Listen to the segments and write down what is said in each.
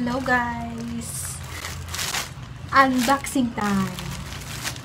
Hello guys! Unboxing time!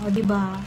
O, di ba?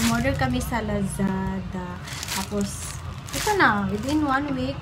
Umorder kami sa Lazada. Tapos, ito na, within one week,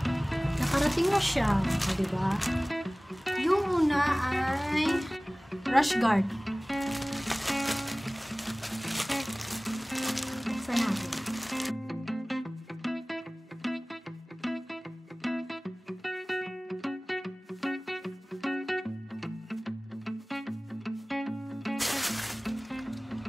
nakarating na siya. O, di ba? Yung una ay Rush Guard.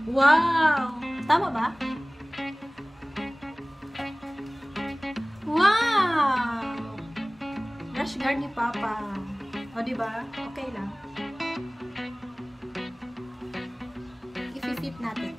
Wow! Tama ba? Wow! Rush guard ni Papa. O, di ba? Okay lang. I-fit natin.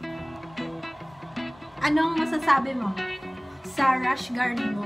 Anong masasabi mo sa rush guard mo?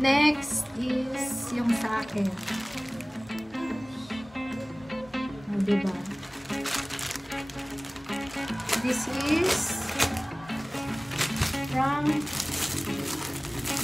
Next is yung sa akin. O, diba? This is from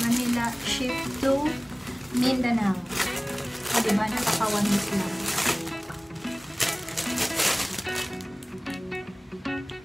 Manila ship to Mindanao. O, diba? Nakaka-one week lang.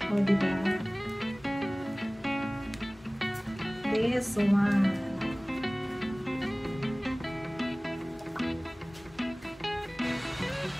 O, diba? This one.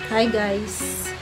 Hi guys!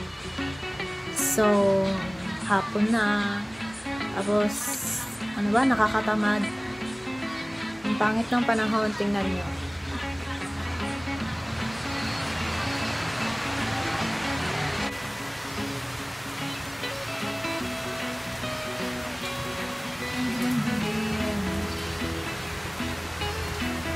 So, hapon na. Tapos, ano ba, nakakatamad. Ang pangit ng panahon, tingnan nyo.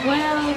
Well,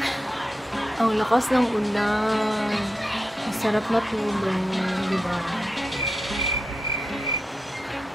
ang lakas ng ulan. Masarap matulog, di ba?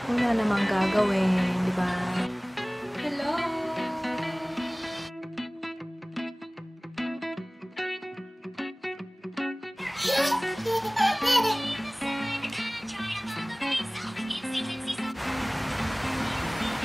Wala namang gagawin, di ba? Hello!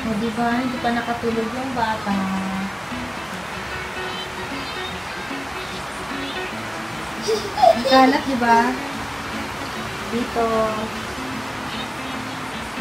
O, di ba? Hindi pa nakatulog yung bata. Ang kalat, di ba? Dito.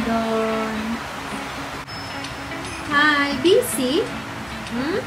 Doon. Hi, busy? Hmm?